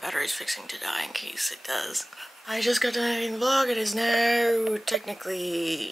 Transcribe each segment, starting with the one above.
battery's fixing to die in case it does. I just got done editing the vlog. It is now technically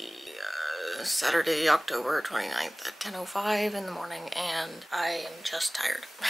uh, Saturday, October 29th at 10.05 in the morning and I am just tired.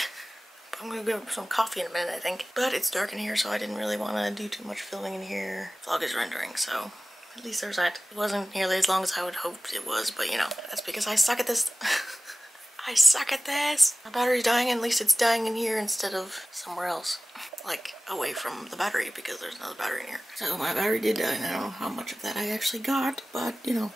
I'm gonna grab some coffee in a minute, I think. But it's dark in here, so I didn't really want to do too much filming in here. Vlog is rendering, so at least there's that. It wasn't nearly as long as I would hoped it was, but you know, that's because I suck at this. I suck at this. My battery's dying, at least it's dying in here instead of somewhere else. Like, away from the battery, because there's another battery in here. So my battery did die, and I don't know how much of that I actually got, but, you know,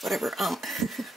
whatever. Um,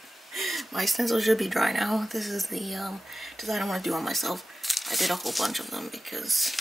my stencil should be dry now. This is the um, design I want to do on myself. I did a whole bunch of them because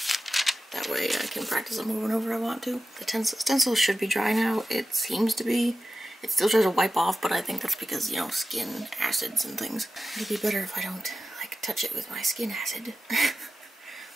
that way I can practice them over and over I want to. The stencil should be dry now. It seems to be. It still tries to wipe off, but I think that's because, you know, skin acids and things. It'd be better if I don't, like, touch it with my skin acid.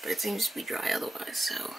but it seems to be dry otherwise, so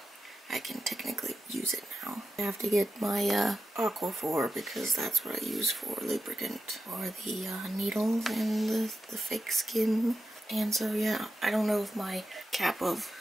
I can technically use it now. I have to get my uh, Aquaphor because that's what I use for lubricant or the uh, needles and the, the fake skin. And so yeah, I don't know if my cap of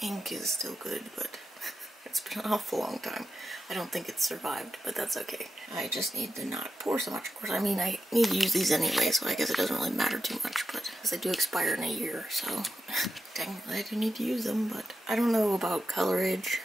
ink is still good, but an awful long time. I don't think it's survived, but that's okay. I just need to not pour so much. Of course, I mean, I need to use these anyway, so I guess it doesn't really matter too much, but because they do expire in a year, so technically I do need to use them, but I don't know about colorage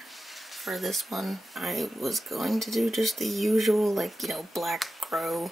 for this one. I was going to do just the usual, like, you know, black crow,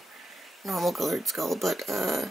normal colored skull, but, uh,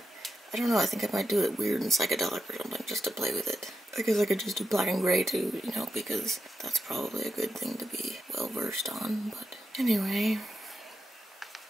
I don't know, I think I might do it weird and psychedelic or something, just to play with it. I guess I could just do black and gray too, you know, because that's probably a good thing to be well versed on, but anyway.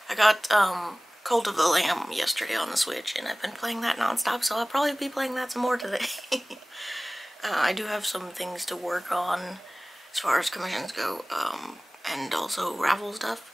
I got, um, Cult of the Lamb yesterday on the Switch, and I've been playing that nonstop, so I'll probably be playing that some more today. uh, I do have some things to work on as far as commissions go, um, and also Ravel stuff,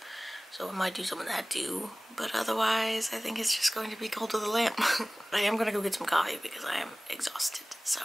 so I might do some of that too, but otherwise I think it's just going to be Cult of the Lamb. I am going to go get some coffee because I am exhausted, so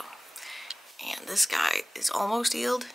and this guy is almost healed.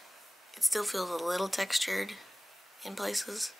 It still feels a little textured in places,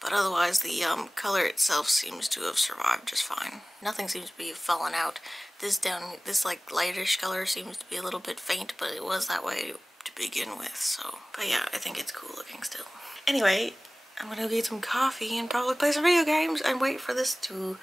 but otherwise the um, color itself seems to have survived just fine. Nothing seems to be falling out. This down, this like lightish color seems to be a little bit faint, but it was that way to begin with, so. But yeah, I think it's cool looking still. Anyway, I'm gonna get some coffee and probably play some video games and wait for this to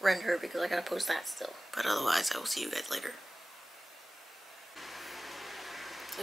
render because I gotta post that still. But otherwise, I will see you guys later.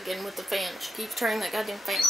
Again with the fan. She keeps turning that goddamn fan on.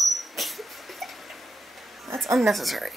That's unnecessary.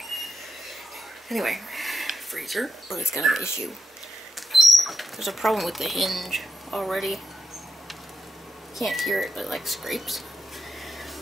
Anyway, freezer, but it's got an issue. There's a problem with the hinge already. Can't hear it, but it, like scrapes.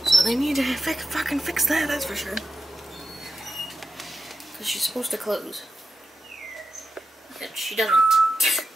So they need to fix, fucking fix that, that's for sure. Because she's supposed to close. But she doesn't.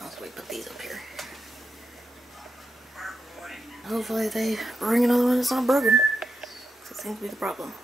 I'll wait, put these up here. Hopefully they bring another one that's not broken. That seems to be the problem.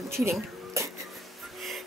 I'm cheating.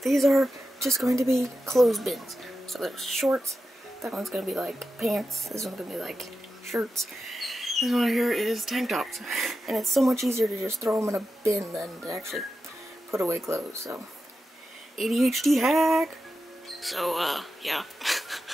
These are just going to be clothes bins. So there's shorts. That one's going to be like pants. This one's going to be like shirts. This one here is tank tops. And it's so much easier to just throw them in a bin than to actually put away clothes. So ADHD hack. So, uh, yeah.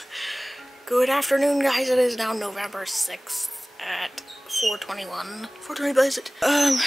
Good afternoon, guys. It is now November 6th at 421. 420 buys it. Um,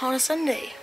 on a Sunday.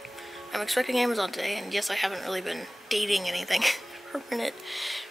I'm expecting Amazon today, and yes, I haven't really been dating anything for a minute,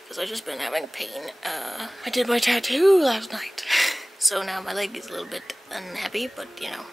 because I've just been having pain. Uh, I did my tattoo last night, so now my leg is a little bit unhappy, but, you know,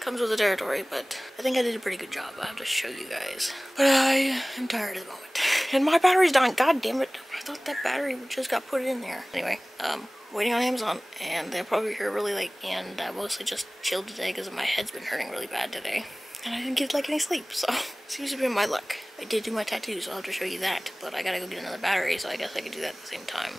comes with the territory, but I think I did a pretty good job. I'll have to show you guys. But I am tired at the moment. And my battery's dying. God damn it. I thought that battery just got put in there. Anyway, um, waiting on Amazon, and they'll probably here really late, and I mostly just chilled today because my head's been hurting really bad today and I didn't get like any sleep, so seems to be my luck. I did do my tattoo, so I'll have to show you that, but I gotta go get another battery, so I guess I can do that at the same time.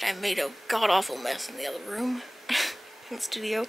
And I made a god-awful mess in the other room, in the studio,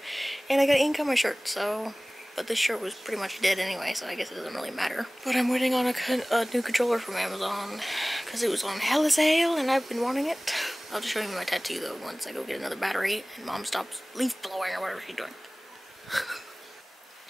and I got ink on my shirt, so... But this shirt was pretty much dead anyway, so I guess it doesn't really matter. But I'm waiting on a, a new controller from Amazon, because it was on hell hella sale, and I've been wanting it. I'll just show you my tattoo, though, once I go get another battery, and Mom stops leaf blowing or whatever she's doing.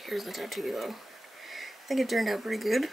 Here's the tattoo, though. I think it turned out pretty good.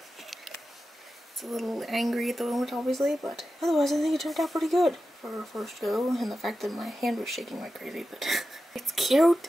It's a little angry at the moment, obviously, but otherwise I think it turned out pretty good for our first go, and the fact that my hand was shaking like crazy, but it's cute.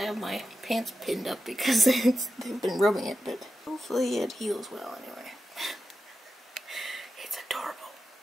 I have my pants pinned up because they've been rubbing it, but hopefully it heals well anyway. it's adorable.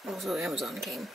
Also, Amazon came,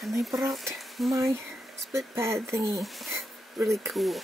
and they brought my split pad thingy. really cool.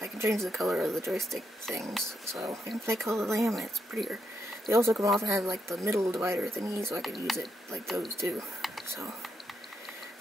I can change the color of the joystick things, so I can play Call the Lamb and it's prettier. They also come off and have like the middle divider thingy, so I can use it like those too. So,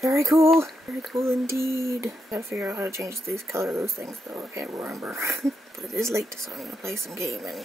very cool. Very cool indeed. Gotta figure out how to change these color of those things though, I can't remember. but it is late, so I'm gonna play some game and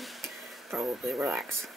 probably relax.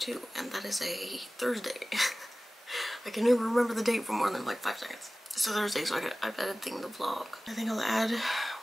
5.22 and that is a Thursday. I can never remember the date for more than like five seconds. It's a Thursday so I got, I've editing the vlog. I think I'll add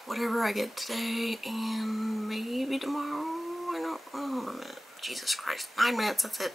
whatever I get today and maybe tomorrow. I don't, oh, a minute. Jesus Christ. Nine minutes, that's it.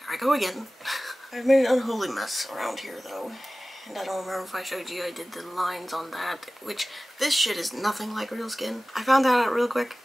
There I go again. I've made an unholy mess around here though. And I don't remember if I showed you I did the lines on that, which this shit is nothing like real skin. I found that out real quick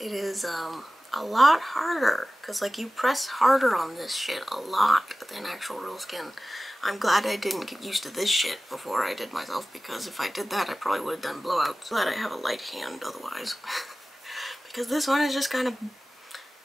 it is um, a lot harder because like you press harder on this shit a lot than actual real skin. I'm glad I didn't get used to this shit before I did myself because if I did that I probably would have done blowouts. Glad I have a light hand otherwise. because this one is just kind of,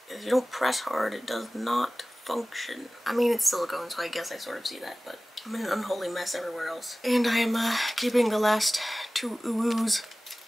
if you don't press hard it does not function. I mean it's silicone so I guess I sort of see that but I'm in an unholy mess everywhere else. And I am uh, keeping the last two uwus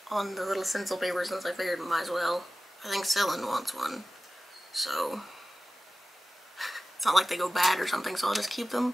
on the little stencil paper since I figured might as well. I think Celine wants one. So it's not like they go bad or something, so I'll just keep them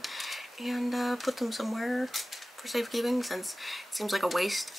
and uh, put them somewhere for safekeeping since it seems like a waste.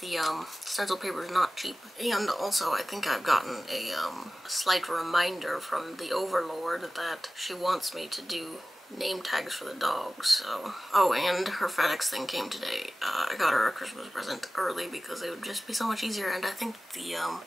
The um, stencil paper is not cheap. And also I think I've gotten a, um, slight reminder from the Overlord that she wants me to do name tags for the dogs. So, oh, and her FedEx thing came today. Uh, I got her a Christmas present early because it would just be so much easier. And I think the um,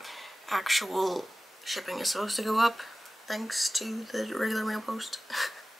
actual shipping is supposed to go up thanks to the regular mail post.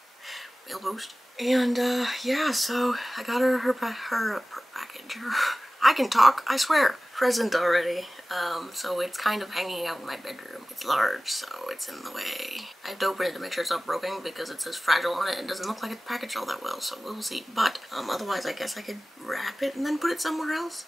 mail post. And uh, yeah, so I got her her, her, her package. I can talk, I swear. Present already. Um, so it's kind of hanging out in my bedroom. It's large, so it's in the way. I have to open it to make sure it's not broken because it says fragile on it and doesn't look like it's packaged all that well, so we'll see. But um, otherwise, I guess I could wrap it and then put it somewhere else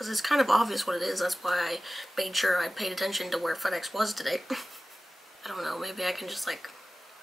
because it's kind of obvious what it is. That's why I made sure I paid attention to where FedEx was today. I don't know, maybe I can just like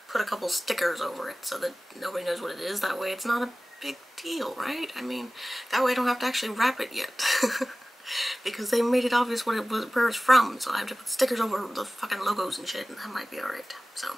put a couple stickers over it so that nobody knows what it is. That way it's not a big deal, right? I mean, that way I don't have to actually wrap it yet. because they made it obvious what it was, where it's from, so I have to put stickers over the fucking logos and shit, and that might be alright. So,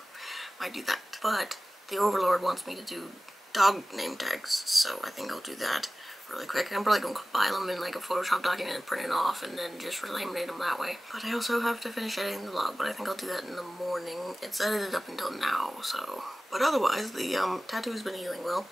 might do that. But the Overlord wants me to do dog name tags, so I think I'll do that really quick. I'm probably going to compile them in like a Photoshop document and print it off and then just laminate them that way. But I also have to finish editing the vlog, but I think I'll do that in the morning. It's edited up until now, so. But otherwise, the um, tattoo has been healing well.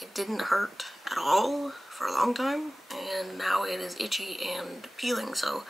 It didn't hurt at all for a long time, and now it is itchy and peeling, so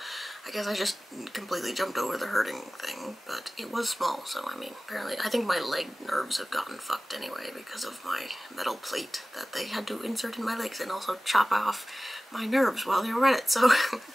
I guess I just completely jumped over the hurting thing, but it was small, so I mean, apparently, I think my leg nerves have gotten fucked anyway because of my metal plate that they had to insert in my legs and also chop off my nerves while they were at it, so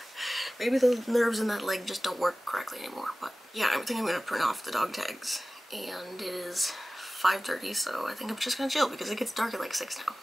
maybe the nerves in that leg just don't work correctly anymore, but yeah, I think I'm gonna print off the dog tags, and it is 5.30, so I think I'm just gonna chill because it gets dark at like 6 now.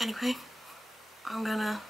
Anyway, I'm gonna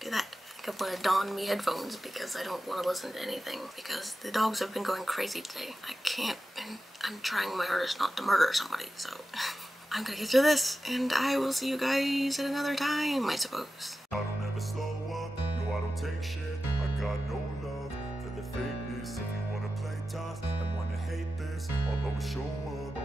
do that. I'm gonna don me headphones because I don't want to listen to anything because the dogs have been going crazy today. I can't, and I'm trying my hardest not to murder somebody, so I'm gonna get through this, and I will see you guys at another time, I suppose. I don't ever slow up, no I don't take shit, I got no love for the fakeness. If you wanna play tough and wanna hate this, I'll always show up.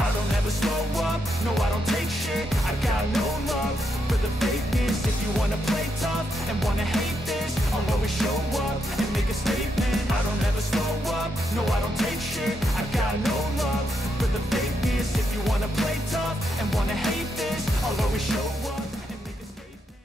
I don't ever slow up, no I don't take shit. I got no love for the fakeness. If you wanna play tough and wanna hate this I'll always show up and make a statement. I don't ever slow up, no I don't take shit. I got no love for the fakeness. If you wanna play tough and wanna hate this I'll always show up and make a statement.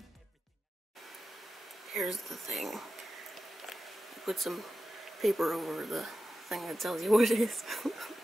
Here's the thing. Put some paper over the thing that tells you what it is.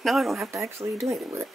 now I don't have to actually do anything with it.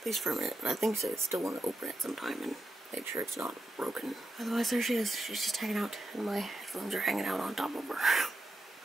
At least for a minute. But I think so. I still want to open it sometime and make sure it's not broken. Otherwise, there she is. She's just hanging out, and my headphones are hanging out on top of her.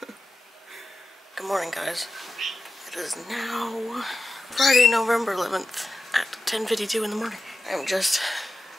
Good morning, guys. It is now Friday, November 11th at 10.52 in the morning. I'm just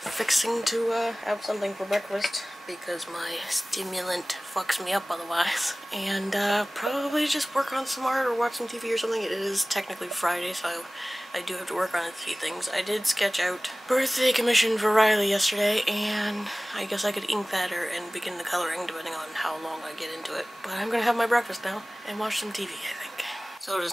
fixing to uh, have something for breakfast because my stimulant fucks me up otherwise. And uh, probably just work on some art or watch some TV or something. It is technically Friday, so I do have to work on a few things. I did sketch out birthday commission for Riley yesterday, and I guess I could ink that or and begin the coloring depending on how long I get into it. But I'm gonna have my breakfast now and watch some TV, I think. So it is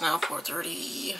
now 4.30.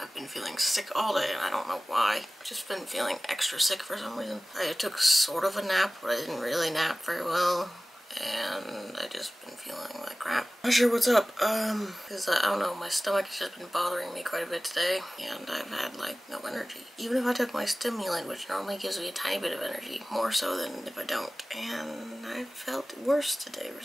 I've been feeling sick all day and I don't know why. Just been feeling extra sick for some reason. I took sort of a nap, but I didn't really nap very well. And I just been feeling like crap. Not sure what's up, um, because I don't know, my stomach has just been bothering me quite a bit today, and I've had like no energy. Even if I took my stimulant, which normally gives me a tiny bit of energy, more so than if I don't. And I felt worse today for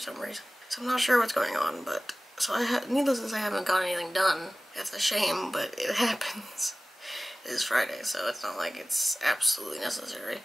some reason. So I'm not sure what's going on, but so I needless to say, I haven't got anything done. It's a shame, but it happens. It is Friday, so it's not like it's absolutely necessary.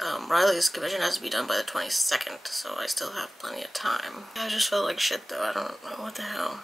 Um, Riley's commission has to be done by the 22nd, so I still have plenty of time. I just felt like shit, though. I don't know what the hell.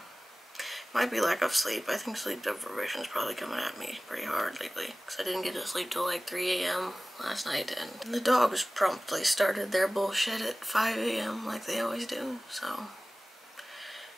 Might be lack of sleep. I think sleep deprivation is probably coming at me pretty hard lately. Because I didn't get to sleep till like 3 a.m. last night. And the dogs promptly started their bullshit at 5 a.m. like they always do. So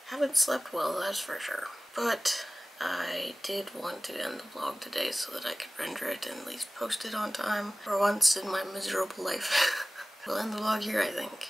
haven't slept well, that's for sure. But I did want to end the vlog today so that I could render it and at least post it on time for once in my miserable life. we'll end the vlog here, I think.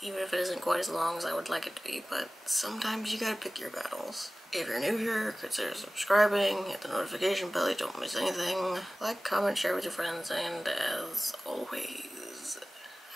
Even if it isn't quite as long as I would like it to be, but sometimes you gotta pick your battles. If you're new here, consider subscribing, hit the notification bell, you don't miss anything. Like, comment, share with your friends, and as always,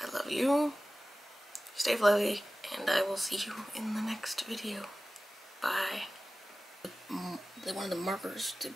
I love you. Stay fluffy and I will see you in the next video. Bye. They wanted the markers to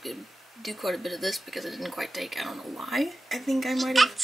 do quite a bit of this because it didn't quite take. I don't know why. I think I might have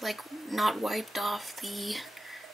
like not wiped off the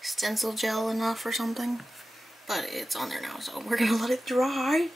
stencil gel enough or something. But it's on there now, so we're gonna let it dry